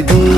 ಇದೆ